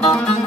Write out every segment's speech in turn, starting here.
Gözyaşlarım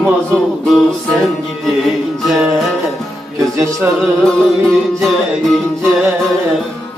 Durmaz oldu sen gidince Gözyaşlarım ince ince.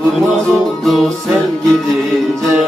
Durmaz oldu sen gidince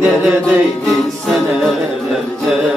Neredeydin senelerce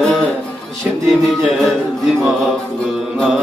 Şimdi mi geldim aklına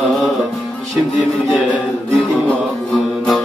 Şimdi mi geldim aklına?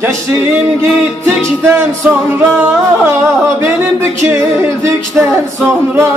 Geçtiğim gittikten sonra Benim büküldükten sonra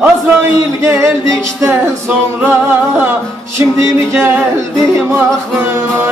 Azrail geldikten sonra Şimdi mi geldim aklına?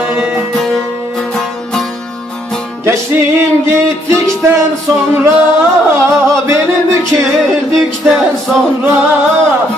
Geçtiğim gittikten sonra Benim büküldükten sonra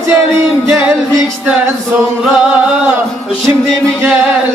Ecelim geldikten sonra Şimdi mi geldim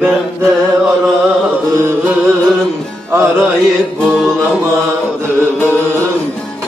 bende aradığın Arayıp bulamadığın.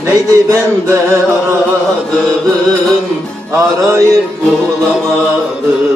Neydi bende aradığın Arayıp bulamadığın?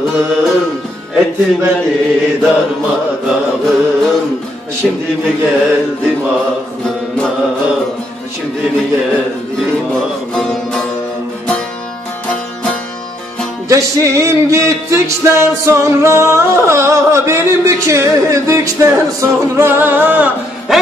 Etti beni darmadağın. Şimdi mi geldim aklına? Şimdi mi geldim aklına? Geçtim gittikten sonra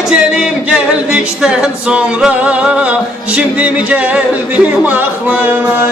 Ecelim geldikten sonra Şimdi mi geldim aklına?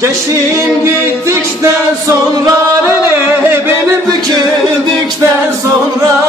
Geçtim gittikten sonra Nene benim büküldükten sonra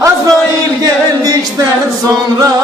Azrail geldikten sonra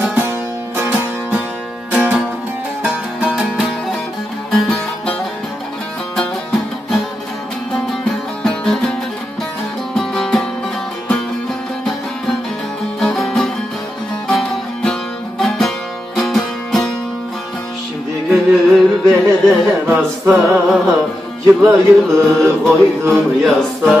gönül beden hasta Yıllar yılı koydum yasta.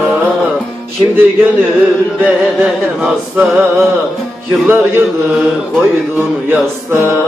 Şimdi gönül beden hasta Yıllar yılı koydum yasta.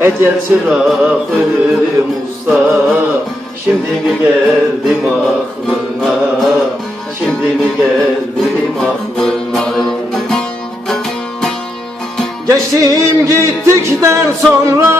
Ecel çırak ölüm usta Şimdi mi geldim aklına? Şimdi mi geldim aklına Geçtim gittikten sonra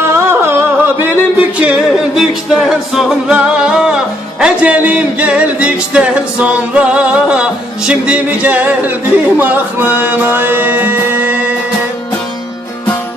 Benim büküldükten sonra Ecelim geldikten sonra Şimdi mi geldim aklına?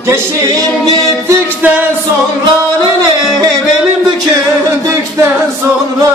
Geçtim gittikten sonra Nene benim büküldükten sonra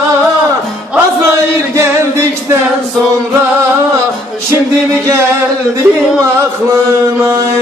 Azrail geldikten sonra Şimdi mi geldim aklına